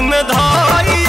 में धाई।